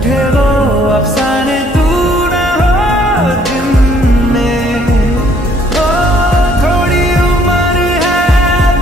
झूठे वो अफसाने, तू ना हो दिन में। ओ थोड़ी उम्र है,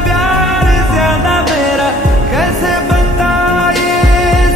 प्यार ज़्यादा मेरा। कैसे बनता ये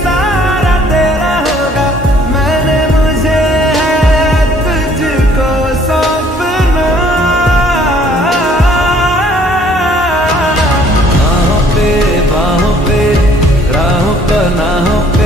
सारा तेरा होगा? मैंने मुझे है तुझको सौंपना। बाहों पे बाहों पे, राहों पर नाहों पे।